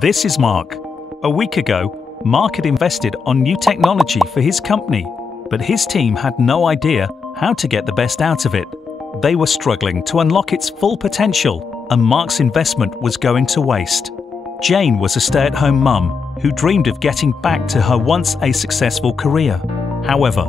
This is Mark. A week ago, Mark had invested on new technology for his company, but his team had no idea how to get the best out of it. They were struggling to unlock its full potential, and Mark's investment was going to waste. Jane was a stay at home mum who dreamed of getting back to her once a successful career. However,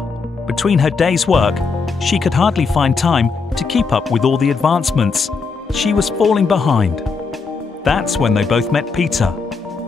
between her day's work, she could hardly find time to keep up with all the advancements. She was falling behind. That's when they both met Peter.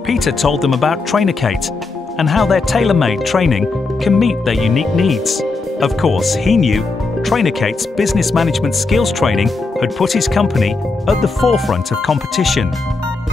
Peter told them about Trainocate and how their tailor made training can meet their unique needs. Of course, he knew Trainocate's business management skills training had put his company at the forefront of competition.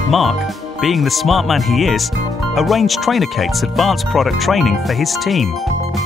Mark, being the smart man he is, arranged Trainocate's advanced product training for his team.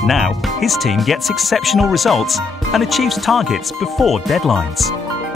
Now, his team gets exceptional results and achieves targets before deadlines.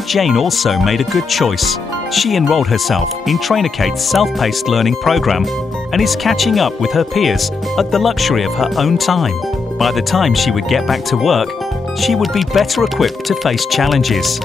Jane also made a good choice. She enrolled herself in Trainocate's self paced learning program and is catching up with her peers at the luxury of her own time. By the time she would get back to work, she would be better equipped to face challenges.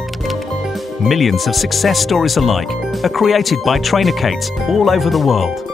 Millions of success stories alike are created by Trainocate all over the world.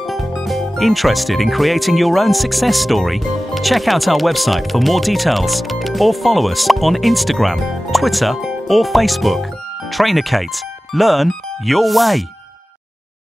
Interested in creating your own success story? Check out our website for more details or follow us on Instagram, Twitter, or Facebook. TrainerKate. Learn your way.